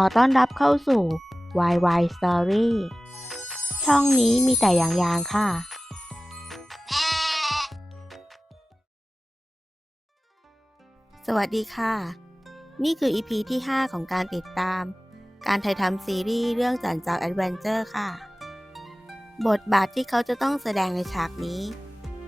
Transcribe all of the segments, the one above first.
อต้อนรับเข้าสู่ YY Story ช่องนี้มีแต่อย่างยางค่ะ สวัสดีค่ะ นี่คือ EP ที่ 5 ของการติดตาม การถ่ายทำซีรีส์เรื่องจันเจ้าแอดเวนเจอร์ค่ะ บทบาทที่เขาจะต้องแสดงในฉากนี้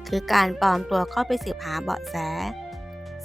คือการปลอมตัวเข้าไปสืบหาเบาะแส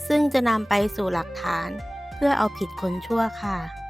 ซึ่งจะนำไปสู่หลักฐานเพื่อเอาผิดคนชั่วค่ะ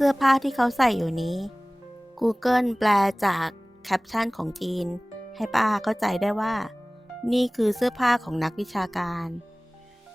สื้อผ้าที่เขาใส่อยู่นี้ Google แปลจากแคปชั่นของจีน ให้ป้าเข้าใจได้ว่า นี่คือเสื้อผ้าของนักวิชาการ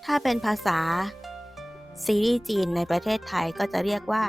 ถ้าเป็นภาษา ซีรีส์จีนในประเทศไทยก็จะเรียกว่า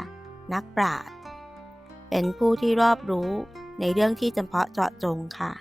นักปราชญ์เป็นผู้ที่รอบรู้ในเรื่องที่จำเพาะเจาะจงค่ะ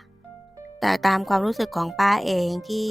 แต่ตามความรู้สึกของป้าเองที่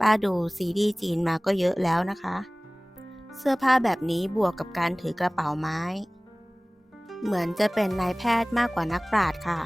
ป้าดูซีรีส์จีนมาก็เยอะแล้วนะคะ เสื้อผ้าแบบนี้บวกกับการถือกระเป๋าไม้ เหมือนจะเป็นนายแพทย์มากกว่านักปราชญ์ค่ะ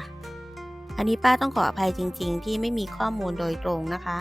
อันนี้ป้าต้องขออภัยจริง ๆ ที่ไม่มีข้อมูลโดยตรงนะคะ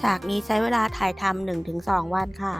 ฉากนี้ใช้เวลาถ่ายทำหนึ่งถึงสองวันค่ะ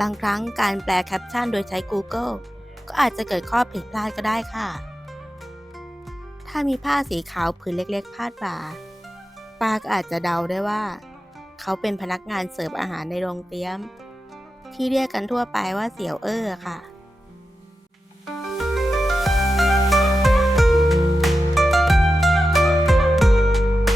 บางครั้งการแปลแคปชั่นโดยใช้ Google ก็อาจจะเกิดข้อผิดพลาดก็ได้ค่ะ ถ้ามีผ้าสีขาวผืนเล็ก ๆ พาดบ่า ป้าก็อาจจะเดาได้ว่า เขาเป็นพนักงานเสิร์ฟอาหารในโรงเตรียม ที่เรียกกันทั่วไปว่าเสี่ยวเอ้อค่ะ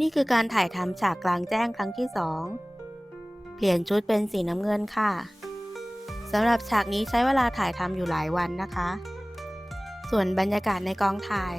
นี่คือการถ่ายทำฉากกลางแจ้งครั้งที่สองเปลี่ยนชุดเป็นสีน้ำเงินค่ะสำหรับฉากนี้ใช้เวลาถ่ายทำอยู่หลายวันนะคะ ส่วนบรรยากาศในกองถ่าย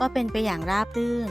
ก็เป็นไปอย่างราบรื่น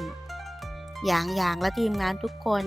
อย่างอย่างและทีมงานทุกคน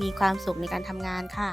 มีความสุขในการทำงานค่ะ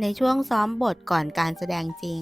ในช่วงซ้อมบทก่อนการแสดงจริง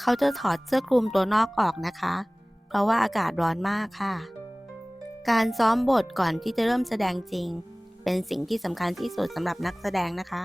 เขาจะถอดเสื้อคลุมตัวนอกออกนะคะ เพราะว่าอากาศร้อนมากค่ะ การซ้อมบทก่อนที่จะเริ่มแสดงจริง เป็นสิ่งที่สำคัญที่สุดสำหรับนักแสดงนะคะ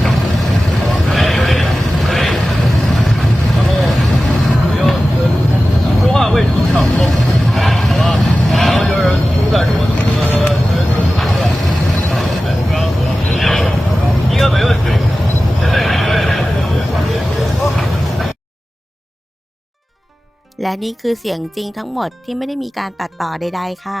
และนี่คือเสียงจริงทั้งหมดที่ไม่ได้มีการตัดต่อใด ๆ ค่ะ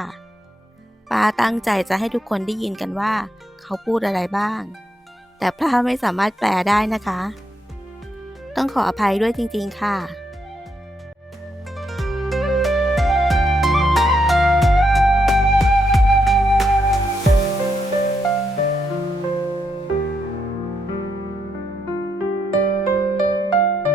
ป้าตั้งใจจะให้ทุกคนได้ยินกันว่า เขาพูดอะไรบ้าง แต่พระไม่สามารถแปลได้นะคะ ต้องขออภัยด้วยจริง ๆ ค่ะ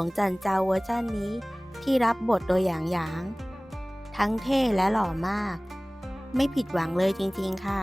วงจันเจ้าเวอร์ชันนี้ ที่รับบทโดยหยางหยาง ทั้งเท่และหล่อมาก ไม่ผิดหวังเลยจริงๆค่ะ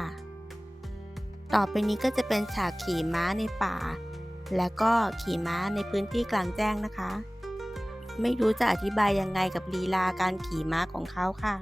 ต่อไปนี้ก็จะเป็นฉากขี่ม้าในป่า แล้วก็ขี่ม้าในพื้นที่กลางแจ้งนะคะ ไม่รู้จะอธิบายยังไงกับลีลาการขี่ม้าของเขาค่ะ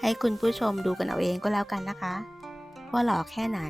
ให้คุณผู้ชมดูกันเอาเองก็แล้วกันนะคะ ว่าหล่อแค่ไหน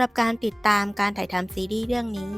หรับการติดตามการถ่ายทำซีรีส์เรื่องนี้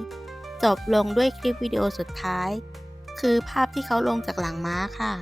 จบลงด้วยคลิปวิดีโอสุดท้าย คือภาพที่เขาลงจากหลังม้าค่ะ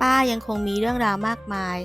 ป้ายังคงมีเรื่องราวมากมาย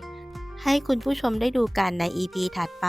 ให้คุณผู้ชมได้ดูกันใน EP ถัดไป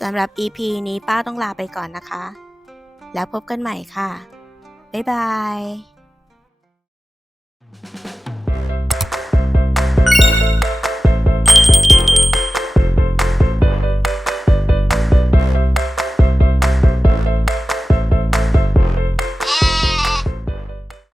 สำหรับ EP นี้ป้าต้องลาไปก่อนนะคะ แล้วพบกันใหม่ค่ะ บ๊ายบาย